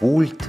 пульт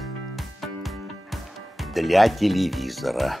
для телевизора,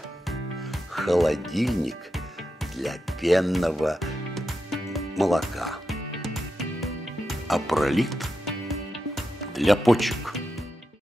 холодильник для пенного молока, а пролит для почек.